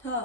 เธอ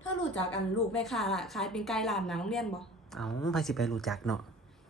เธอรู้จักอันลูกแม่ค้าขายเป็นไก่ร้านหนังโรงเรียนบ่เอาไปสิไปรู้จักเนาะ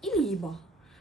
อีหลีบ่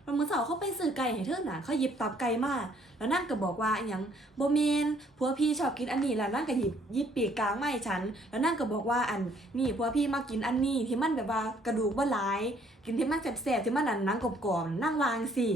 มันมื้อเสาร์เขาไปซื้อไก่ให้เธอน่ะเขาหยิบตับไก่มาแล้วนั่งก็บอกว่าอหยังบ่แม่นผัวพี่ชอบกินอันนี้แล้วนั่งก็หยิบหยิบปีกกลางมาให้ฉัน แล้วนั่งก็บอกว่าอันนี่ผัวพี่มากินอันนี้ที่มันแบบว่ากระดูกบ่หลาย กินที่มันแซ่บๆที่มันอันหนังกรอบๆนั่งวางสิ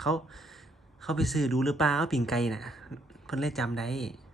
เขาเขาไปซื้อดูหรือเปล่าปิ่งไก่น่ะเพิ่นเลยจำได้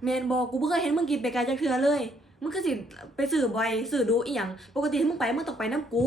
แม่นบ่กูบ่เคยเห็นมึงกินไปไกลจักเทื่อเลย มึงก็สิไปซื้อบ่อยซื้อดูอีหยังปกติถ้ามึงไปมึงต้องไปนํกู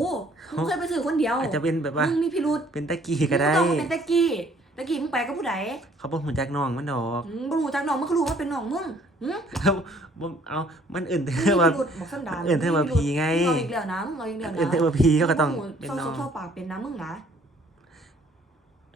มึงเคยไปซื้อคนเดียวอาจจะเป็นแบบว่ามึงมีพิรุธเป็นตะกี้ก็ได้มึงต้องมาเป็นตะกี้ตะกี้มึงไปกับผู้ใดเขาบอกหุ่นจักน้องมันดอกอืมบ่รู้จักน้องมึงก็รู้ว่าเป็นน้องมึงหืมแล้วบ่เอามันอื่นมึเธงอมีว่าพิรุธบอกสันดานเอื่นเธอว่าผีไงมึงเอาอีกแล้วนะมึงเอาอีกแล้วนะอื่นเธอว่าพี่เขาก็ต้องมึเป็นเศร้าน้องเศร้าปากเป็นนะมึงนะ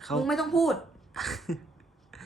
เขามึงไม่ต้องพูด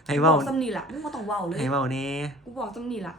ให้บเว้าอกสำนีล่ะมึงบ่ต้องเว้าเลยให้เว้าแน่กูบอกสำนีล่ะ